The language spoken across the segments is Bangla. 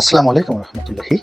আসসালামু আলাইকুম রহমতুল্লাহি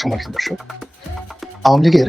সম্মানিত দর্শক, আওয়ামী লীগের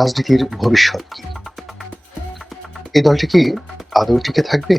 রাজনীতির ভবিষ্যৎ কি? এই দলটি কি আদৌ টিকে থাকবে?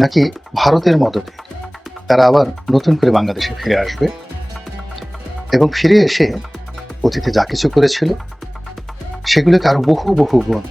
নাকি ভারতের মদতে তারা আবার নতুন করে বাংলাদেশে ফিরে আসবে? এবং ফিরে এসে অতীতে যা কিছু করেছিল, সেগুলোকে আরও বহু বহু গুণ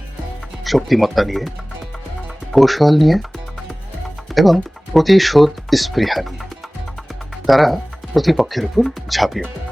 শক্তিমত্তা নিয়ে, কৌশল নিয়ে এবং প্রতিশোধ স্পৃহা নিয়ে। তারা প্রতিপক্ষের উপর ঝাঁপিয়ে পড়ে।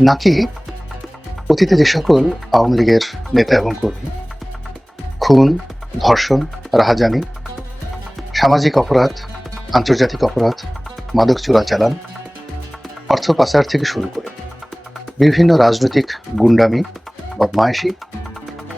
নাকি অতীতে যে সকল আওয়ামী লীগের নেতা এবং কর্মী, খুন, ধর্ষণ, রাহাজানি, সামাজিক অপরাধ, আন্তর্জাতিক অপরাধ, মাদক চোরাচালান অর্থ পাচার থেকে শুরু করে বিভিন্ন রাজনৈতিক গুন্ডামি, বদমায়েশি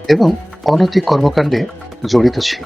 এবং অনৈতিক কর্মকাণ্ডে জড়িত ছিল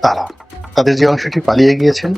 তারা তাদের যে অংশটি পালিয়ে গিয়েছেন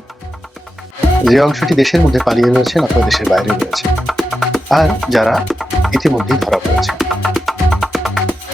যে অংশটি দেশের মধ্যে পালিয়ে রয়েছেন অথবা দেশের বাইরে রয়েছে, আর যারা ইতিমধ্যেই ধরা পড়েছে।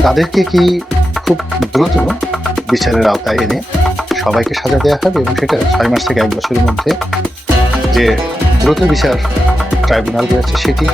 তাদেরকে কি খুব দ্রুত বিচারের আওতায় এনে সবাইকে সাজা দেওয়া হবে এবং সেটা ছয় মাস থেকে এক বছরের মধ্যে যে দ্রুত বিচার ট্রাইব্যুনাল রয়েছে সেটি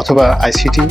অথবা আইসিটি,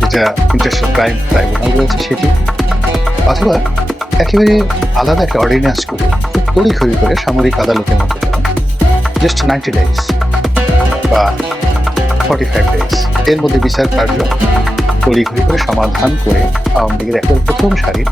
যেটা ইন্টারন্যাশনাল ক্রাইম ট্রাইব্যুনাল রয়েছে সেটি, অথবা একেবারে আলাদা একটা অর্ডিন্যান্স করে খুব করে সামরিক আদালতের মতো জাস্ট নাইনটি ডেজ বা ফর্টি ফাইভ ডেজ এর মধ্যে বিচার কার্য তড়িঘড়ি করে সমাধান করে আওয়ামী লীগের একবার প্রথম সারির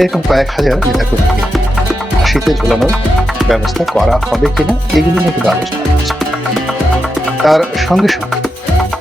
এরকম কয়েক হাজার নেতাকর্মীকে ফাঁসিতে ঝোলানোর ব্যবস্থা করা হবে কিনা, এগুলো নিয়ে কিন্তু আলোচনা তার সঙ্গে সঙ্গে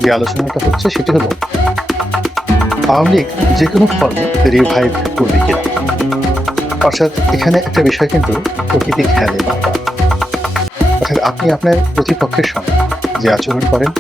যে আলোচনাটা হচ্ছে সেটি হলো, আওয়ামী লীগ যে কোনো ফর্মে রিভাইভ করবে কিনা। অর্থাৎ এখানে একটা বিষয় কিন্তু প্রকৃতি খেলে বারবার। অর্থাৎ আপনি আপনার প্রতিপক্ষের সঙ্গে যে আচরণ করেন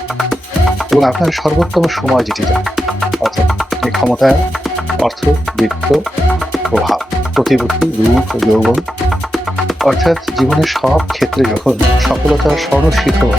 এবং আপনার সর্বোত্তম সময় যেটি যান অর্থাৎ এই ক্ষমতা, অর্থ, বৃত্ত প্রভাব প্রতিপত্তি রূপ যৌবন, অর্থাৎ জীবনের সব ক্ষেত্রে যখন সফলতার স্বর্ণ শিখর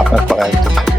আপনার করায়ত্ত থাকে,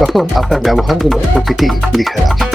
তখন আপনার ব্যবহারগুলো প্রকৃতি লিখে রাখে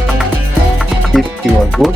ইফ ইউ আর গুড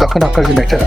তখন আপনার জন্য একটা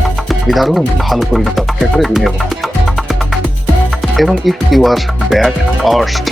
বিদারুণ ভালো পরিণত অপেক্ষা করে দুনিয়া আখিরাত। এবং if you are bad worst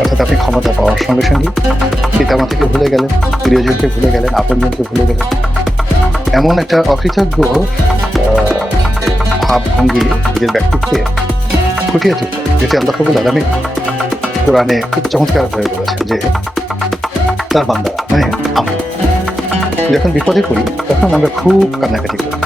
অর্থাৎ আপনি ক্ষমতা পাওয়ার সঙ্গে সঙ্গে পিতামাতাকে ভুলে গেলেন, প্রিয়জনকে ভুলে গেলেন, আপনজনকে ভুলে গেলেন এমন একটা অকৃতজ্ঞ ভাবভঙ্গি নিজের ব্যক্তিত্বে ফুটিয়ে তুলতেন যেটি আল্লাহ কবুল আলমী কোরআনে খুব চমৎকার হয়ে বলেছেন যে, তার বান্দারা মানে আমরা, যখন বিপদে পড়ি, তখন আমরা খুব কান্নাকাটি করি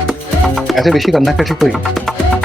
এত বেশি কান্নাকাটি করি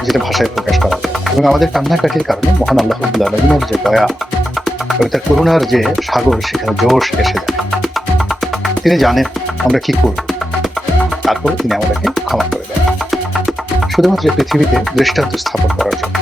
যেটা ভাষায় প্রকাশ করা। এবং আমাদের কান্নাকাটির কারণে মহান আল্লাহ আলমিনের যে দয়া এবং তার করুণার যে সাগর, সেখানে জোশ এসে যায়। তিনি জানেন আমরা কি করব। তারপরে তিনি আমাদেরকে ক্ষমা করে দেন। শুধুমাত্র পৃথিবীতে দৃষ্টান্ত স্থাপন করার জন্য।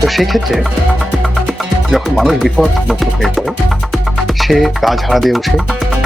তো সেই ক্ষেত্রে যখন মানুষ বিপদ মুক্ত হয়ে পড়ে, সে কাজ হারা দিয়ে উঠে,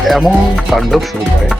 এমন তাণ্ডব শুরু করে,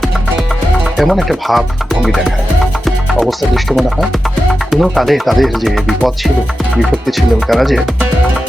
এমন একটা ভাব ভঙ্গি দেখায়। অবস্থা দৃষ্টি মনে হয় কোনো কালে তাদের যে বিপদ ছিল, বিপত্তি ছিল, তারা যে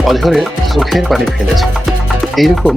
অঝরে চোখের পানি ফেলেছে, এইরকম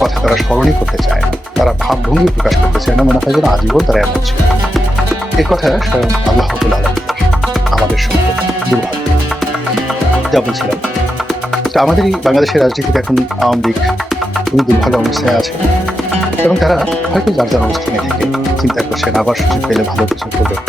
কথা তারা স্মরণই করতে চায় তারা ভাবভঙ্গি প্রকাশ করতে চায় না, মনে হয় যেন আজীবন তারা এমন ছিল। এ কথা স্বয়ং আল্লাহ আমাদের সঙ্গে দুর্ভাগ্য। যা বলছিলাম। তো আমাদের এই বাংলাদেশের রাজনীতিতে এখন আওয়ামী লীগ খুবই দুর্ভাগ্য অবস্থায় আছে এবং তারা হয়তো যার যার অবস্থানে থেকে, চিন্তা করছেন, আবার সুযোগ পেলে ভালো কিছু করবেন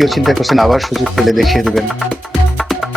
কেউ চিন্তা করছেন, আবার সুযোগ পেলে দেখিয়ে দেবেন।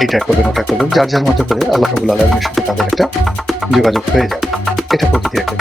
এটা করবেন, ওটা করবেন, যার যার মতো করে আল্লাহ রবুল আলমের সাথে তাদের একটা যোগাযোগ হয়ে যাবে। এটা প্রকৃতির একটা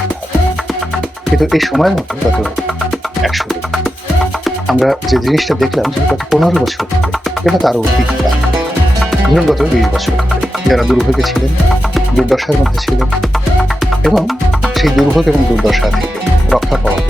কিন্তু এই সময়ের মতো গত একশো দিন আমরা যে জিনিসটা দেখলাম, যে গত পনেরো বছর ধরে, এটা তারও প্রায়। ধরুন গত বিশ বছর ধরে, যারা দুর্ভোগে ছিলেন, দুর্দশার মধ্যে ছিলেন, এবং সেই দুর্ভোগ এবং দুর্দশা থেকে রক্ষা পাওয়া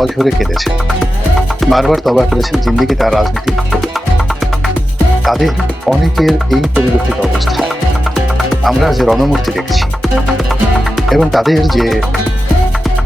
অঝরে কেঁদেছেন বারবার তবা করেছেন জিন্দিগি তার রাজনীতি তাদের অনেকের এই পরিবর্তিত অবস্থা। আমরা যে রণমূর্তি দেখছি এবং তাদের যে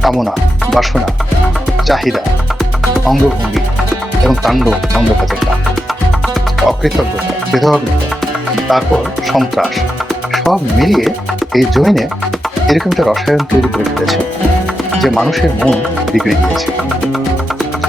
কামনা, বাসনা, চাহিদা, অঙ্গভঙ্গি এবং তাণ্ডব টান অকৃতজ্ঞতা কৃতজ্ঞতা তারপর সন্ত্রাস, সব মিলিয়ে এই জমিনে এরকম একটা রসায়ন তৈরি করে ফেলেছে যে মানুষের মন বিগড়ে গিয়েছে।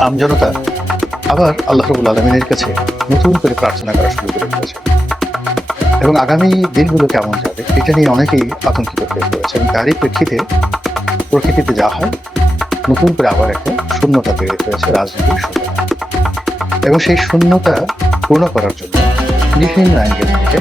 আমজনতা। আবার আল্লাহ রবুল আলমিনের কাছে নতুন করে প্রার্থনা করা শুরু করে দিয়েছে। এবং আগামী দিনগুলো কেমন যাবে, এটা নিয়ে অনেকেই আতঙ্কিত হয়ে পড়েছে এবং তারই প্রেক্ষিতে প্রকৃতিতে যা হয়, নতুন করে আবার একটা শূন্যতা তৈরি হয়েছে রাজনৈতিক শূন্যতা। এবং সেই শূন্যতা পূর্ণ করার জন্য বিভিন্ন অ্যাঙ্গেল থেকে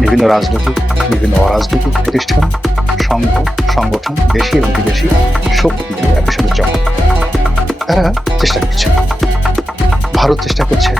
বিভিন্ন রাজনৈতিক, বিভিন্ন অরাজনৈতিক প্রতিষ্ঠান, সংঘ, সংগঠন, দেশি এবং বিদেশি শক্তি একই সাথে জমা তারা চেষ্টা করছেন ভারত চেষ্টা করছেন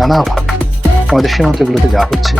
নানাভাবে। আমাদের সীমান্তগুলোতে যা হচ্ছে,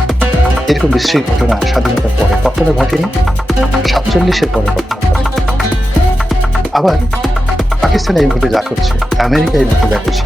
এরকম বিশ্রী ঘটনা স্বাধীনতার পরে কখনো ঘটেনি, সাতচল্লিশের পরে কখনো ঘটেনি। আবার পাকিস্তান এই মুহূর্তে যা করছে, আমেরিকা এই মুহূর্তে যা করছে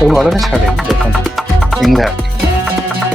এবং অলানে ছাড়েন যখন ইংল্যান্ড,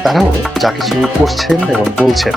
তারাও যা কিছু করছেন এবং বলছেন,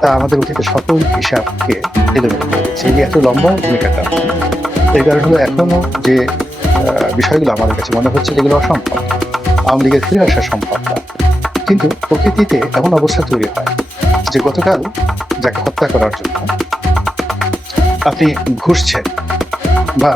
তা আমাদের অতীতে সকল হিসাবকে এলোমেলো করে দিচ্ছে এই এত লম্বা ভূমিকাটা এই কারণ হলো এখনও যে বিষয়গুলো আমাদের কাছে মনে হচ্ছে যেগুলো অসম্ভব, আওয়ামী লীগের ফিরে আসা সম্ভব না। কিন্তু প্রকৃতিতে এমন অবস্থা তৈরি হয় যে গতকাল যাকে হত্যা করার জন্য আপনি ঘুষছেন বা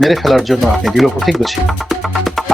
মেরে ফেলার জন্য আপনি দৃঢ় প্রতিজ্ঞ ছিলেন,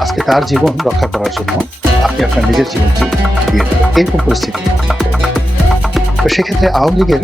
আজকে তার জীবন রক্ষা করার জন্য আপনি আপনার নিজের জীবনটি দিয়ে এরকম পরিস্থিতি। তো সেক্ষেত্রে আওয়ামী লীগের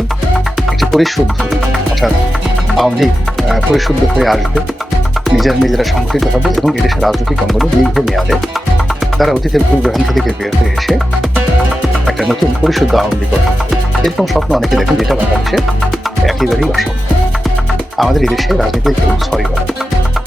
একটি পরিশুদ্ধ অর্থাৎ আওয়ামী পরিশুদ্ধ হয়ে আসবে নিজের নিজেরা সংগঠিত হবে এবং এদেশের রাজনৈতিক অঙ্গনে দীর্ঘ মেয়াদে তারা অতীতের ভুল ভ্রান্তি থেকে বের হয়ে এসে একটা নতুন পরিশুদ্ধ আওয়ামী লীগ গঠন করবে। এরকম স্বপ্ন অনেকে দেখেন যেটা বাংলাদেশে একেবারেই অসম্ভব। আমাদের এদেশে দেশে রাজনীতিতে কেউ সরি বলে না।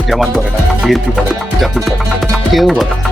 জামাত বলে না বিএনপি বলে না পার্টি বলে না, কেউ বলে না।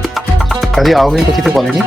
কাজে আওয়ামী লীগ বলেনি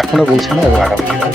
এখনও বলছে না এবং আগামী দিনে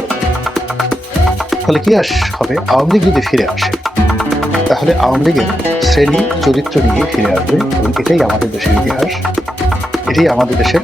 ফলে কি আস হবে? আওয়ামী লীগ যদি ফিরে আসে তাহলে আওয়ামী লীগের শ্রেণি, চরিত্র নিয়ে ফিরে আসবে এবং এটাই আমাদের দেশের ইতিহাস, এটাই আমাদের দেশের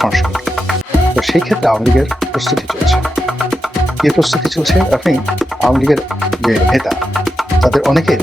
সংস্কৃতি। তো সেই ক্ষেত্রে আওয়ামী লীগের প্রস্তুতি চলছে। কি প্রস্তুতি চলছে, আপনি আওয়ামী লীগের যে নেতা, তাদের অনেকের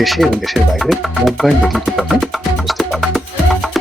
দেশে এবং দেশের বাইরে মুভমেন্ট দেখলে কিন্তু আপনি বুঝতে পারবেন।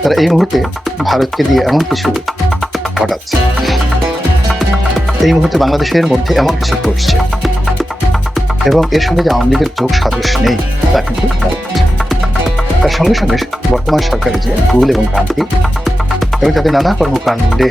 তারা এই মুহূর্তে ভারতকে দিয়ে এমন কিছু ঘটাচ্ছে। এই মুহূর্তে বাংলাদেশের মধ্যে এমন কিছু ঘটছে। এবং এর সঙ্গে যে আওয়ামী লীগের যোগ সাদৃশ নেই, তা কিন্তু তার সঙ্গে সঙ্গে বর্তমান সরকারের যে ভুল এবং ক্রান্তি এবং তাদের নানা কর্মকাণ্ডে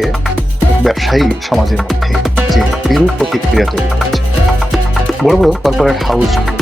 ব্যবসায়ী সমাজের মধ্যে যে বিরূপ প্রতিক্রিয়া তৈরি হয়েছে। বড় বড় কর্পোরেট হাউসগুলো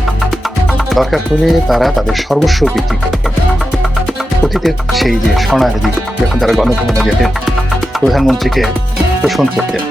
দরকার হলে তারা তাদের সর্বস্ব বিক্রি করবে অতীতের সেই যে সোনার দিক যখন তারা গণভবনে যেতেন, প্রধানমন্ত্রীকে পোষণ করতেন,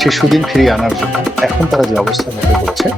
সেই সুদিন ফিরিয়ে আনার জন্য এখন তারা যে অবস্থার মধ্যে পড়েছে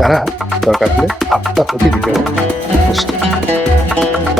তারা দরকার হলে আত্মাহুতি দিতেও প্রস্তুত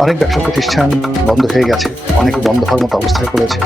অনেক ব্যবসা প্রতিষ্ঠান বন্ধ হয়ে গেছে, অনেকে বন্ধ হওয়ার মতো অবস্থায় পড়েছে।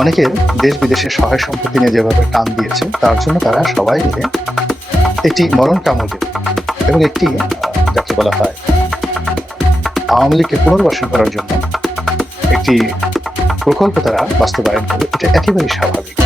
অনেকের দেশ বিদেশের সহায় সম্পত্তি নিয়ে যেভাবে টান দিয়েছে, তার জন্য তারা সবাই মিলে একটি মরণ কামড় এবং একটি যাকে বলা হয় আওয়ামী লীগকে পুনর্বাসন করার জন্য একটি প্রকল্প তারা বাস্তবায়ন করবে এটা একেবারেই স্বাভাবিক।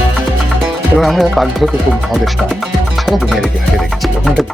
এবং আমরা পাকঘরকে খুব মহাদেশ উপমহাদেশটা সারা দুনিয়ার ইতিহাসে দেখেছি হয়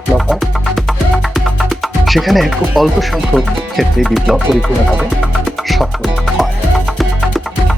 সেখানে খুব অল্প সংখ্যক ক্ষেত্রে বিপ্লব পরিপূর্ণভাবে সফল হয়।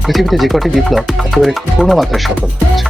পৃথিবীতে যে কটি বিপ্লব একেবারে পূর্ণ মাত্রায় সফল হয়েছে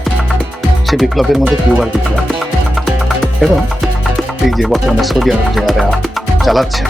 সেই বিপ্লবের মধ্যে কিউবার বিপ্লব এবং এই যে বর্তমানে সৌদি আরব যারা চালাচ্ছেন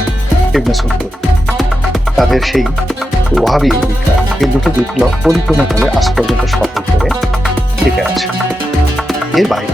ইবনে সৌদ তাদের সেই ওয়াহাবি বিপ্লব, এই দুটো বিপ্লব পরিপূর্ণভাবে আজ পর্যন্ত সফল করে টিকে আছে। এর বাইরে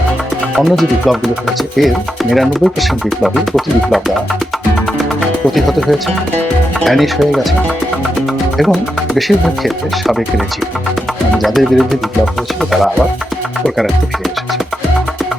অন্য যে বিপ্লবগুলো হয়েছে, এর নিরানব্বই পার্সেন্ট বিপ্লবই প্রতি বিপ্লব দ্বারা প্রতিহত হয়েছে ভ্যানিশ হয়ে গেছে। এবং বেশিরভাগ ক্ষেত্রে সাবেক রেজিম মানে যাদের বিরুদ্ধে বিপ্লব হয়েছিল, তারা আবার প্রকারান্তে ফিরে এসেছে।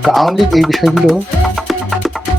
তো আওয়ামী লীগ এই বিষয়গুলো,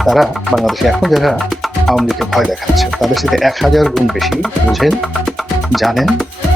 তারা বাংলাদেশে এখন যারা আওয়ামী লীগকে ভয় দেখাচ্ছে, তাদের সাথে এক হাজার গুণ বেশি বুঝেন, জানেন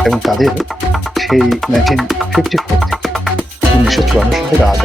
এবং তাদের সেই নাইনটিন ফিফটি ফোর থেকে উনিশশো চুয়ান্ন সালে আজ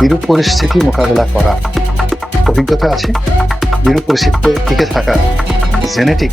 বিরূপ পরিস্থিতি মোকাবেলা করার অভিজ্ঞতা আছে। বিরূপ পরিস্থিতিতে টিকে থাকা জেনেটিক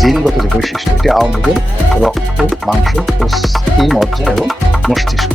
জিনগত যে বৈশিষ্ট্য, এটি আওয়ামী লীগের রক্ত, মাংস অস্থি মজ্জা এবং মস্তিষ্ক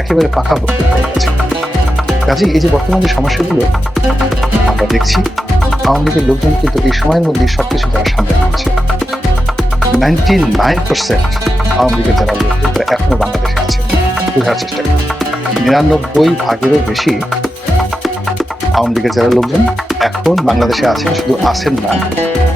একেবারে পাকাপোক্ত হয়ে গেছে। কাজেই এই যে বর্তমান যে সমস্যাগুলো, আমরা দেখছি, আওয়ামী লীগের লোকজন কিন্তু এই সময়ের মধ্যে সবকিছু তারা সামনে নিচ্ছে নাইনটি নাইন পার্সেন্ট আওয়ামী লীগের যারা লোকজন, তারা এখনও বাংলাদেশে আছে। বোঝার চেষ্টা করি নিরানব্বই ভাগেরও বেশি আওয়ামী লীগের যারা লোকজন এখন বাংলাদেশে আছেন শুধু আছেন না।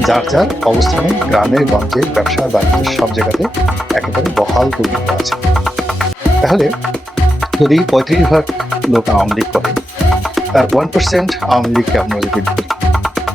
যার যার অবস্থানে গ্রামে, গঞ্জে, ব্যবসা, বাণিজ্য সব জায়গাতে একেবারে বহাল দুর্নীতি আছে। তাহলে যদি পঁয়ত্রিশ ভাগ লোক আওয়ামী লীগ করে, তার ওয়ান পার্সেন্ট আওয়ামী লীগকে আমরা যদি ধরি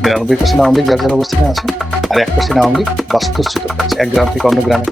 নিরানব্বই পার্সেন্ট আওয়ামী লীগ যার যার অবস্থানে আছে, আর এক পার্সেন্ট আওয়ামী লীগ বাস্তুচ্যুত হয়েছে এক গ্রাম থেকে অন্য গ্রামে,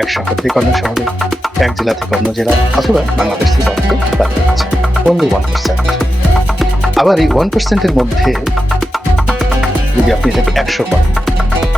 এক শহর থেকে অন্য শহরে, এক জেলা থেকে অন্য জেলা, অথবা বাংলাদেশ থেকে অন্য বাড়িয়ে গেছে অনলি ওয়ান পার্সেন্ট আবার এই ওয়ান পার্সেন্টের মধ্যে যদি আপনি এটাকে একশো করেন,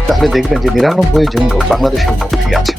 তাহলে দেখবেন যে নিরানব্বই জন লোক বাংলাদেশের মধ্যেই আছে।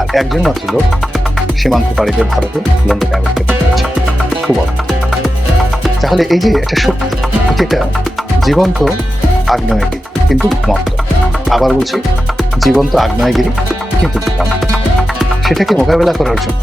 আর একজন মাত্র লোক সীমান্ত পাড়িতে ভারতে লন্ডনে আমেরিকা রয়েছে খুব তাহলে এই যে একটা শক্তি এটি একটা জীবন্ত আগ্নেয়গিরি, কিন্তু ঘুমন্ত আবার বলছি, জীবন্ত আগ্নেয়গিরি, কিন্তু সেটাকে মোকাবেলা করার জন্য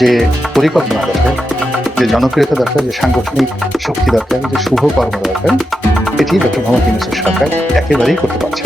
যে পরিকল্পনা দরকার যে জনপ্রিয়তা দরকার, যে সাংগঠনিক শক্তি দরকার, যে শুভ কর্ম দরকার, এটি ডক্টর মোহাম্মদ ইউনুসের সরকার একেবারেই করতে পারছে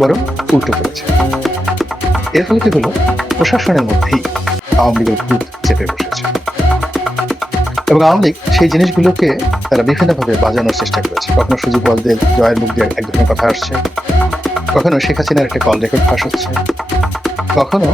বরং উল্টো করেছে। এর ফলে কি হলো? প্রশাসনের মধ্যেই আওয়ামী লীগের ভূত চেপে বসেছে। এবং আওয়ামী লীগ সেই জিনিসগুলোকে তারা বিভিন্নভাবে বাজানোর চেষ্টা করেছে। কখনো সুজিব ওয়ালদের জয়ের মুখ দিয়ে এক ধরনের কথা আসছে, কখনো শেখ হাসিনার একটা কল রেকর্ড ফাঁস হচ্ছে, কখনো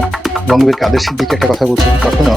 বঙ্গবীর কাদের সিদ্দিকে একটা কথা বলছেন, কখনো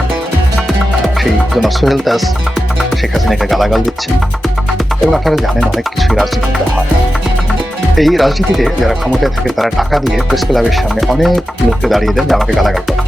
সেই জন সোহেল দাস, শেখ হাসিনাকে গালাগাল দিচ্ছেন। এবং আপনারা জানেন অনেক কিছুই রাজনীতিতে হয়। এই রাজনীতিতে যারা ক্ষমতায় থাকে, তারা টাকা দিয়ে প্রেস ক্লাবের সামনে অনেক লোককে দাঁড়িয়ে দেন আমাকে গালাগাল করে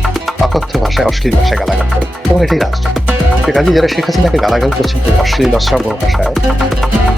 অকথ্য ভাষায়, অশ্লীল ভাষায় গালাগাল করে এবং এটাই রাজনীতি। কাজে যারা শেখ হাসিনাকে গালাগাল করছেন অশ্লীল, অশ্রাব্য ভাষায়,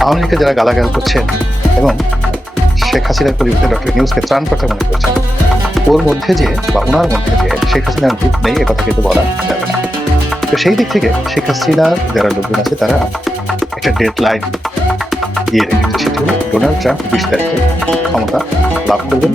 আওয়ামী লীগকে যারা গালাগাল করছেন এবং শেখ হাসিনার পরিবর্তে ডক্টর নিউজকে ত্রাণ করতে মনে করছেন, ওর মধ্যে যে বা ওনার মধ্যে যে শেখ হাসিনার ভূত নেই, এ কথা কিন্তু বলা যাবে না। তো সেই দিক থেকে শেখ হাসিনার যারা লোকজন আছে তারা একটা ডেড লাইন দিয়ে রেখেছে। ডোনাল্ড ট্রাম্প বিশ তারিখে ক্ষমতা লাভ করবেন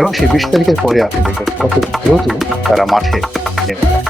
এবং সেই বিশ তারিখের পরে আপনি দেখবেন কত দ্রুত তারা মাঠে নেমে যায়।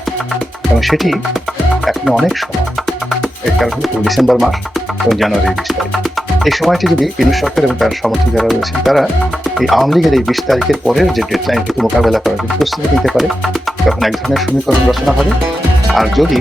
এবং সেটি এখনও অনেক সময়। এর কারণ ডিসেম্বর মাস এবং জানুয়ারির বিশ তারিখ। এই সময়টি যদি কেন্দ্র সরকার এবং তার সমর্থক যারা রয়েছেন, তারা এই আওয়ামী লীগের এই বিশ তারিখের পরের যে ডেডলাইনটিকে মোকাবেলা করার জন্য প্রস্তুতি নিতে পারে, তখন এক ধরনের সমীকরণ রচনা হবে। আর যদি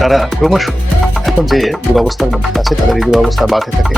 তারা ক্রমশ এখন যে দুরবস্থার মধ্যে আছে, তাদের এই দুরবস্থা বাড়তে থাকে,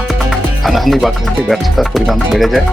হানাহানি বাড়তে থাকে, ব্যর্থতার পরিমাণ বেড়ে যায়,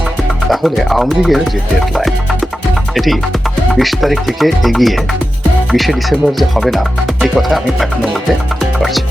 তাহলে আওয়ামী লীগের যে ডেডলাইন এটি বিশ তারিখ থেকে এগিয়ে বিশে ডিসেম্বর যে হবে না এই কথা আমি এখনও বলতে পারছি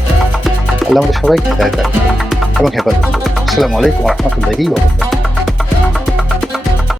আল্লাহ আমাদের সবাইকে হেদায়ত এবং হেফাজত আসসালামু আলাইকুম রহমতুল্লাহি